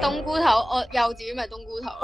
冬菇头，我幼稚园咪冬菇头。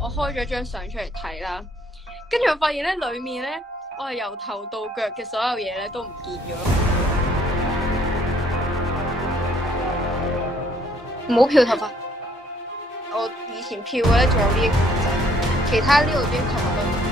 我开咗张相出嚟睇啦，跟住我发现咧，里面咧，我系由头到脚嘅所有嘢咧都唔见咗。唔好漂头发。我以前漂咧，仲有呢个，其他呢度啲头发都唔。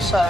上，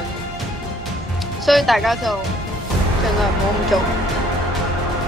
所以大家就尽量唔好咁做，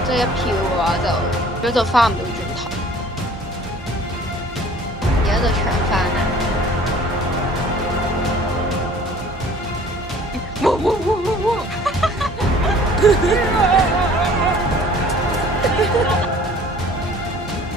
即系一票嘅话就如果就翻唔到转头，而家就抢翻啦！唔好唔好唔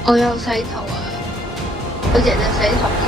我有洗头啊，我净系洗头啊，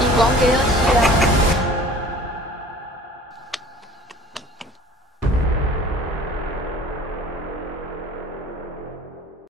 要讲几多次啊？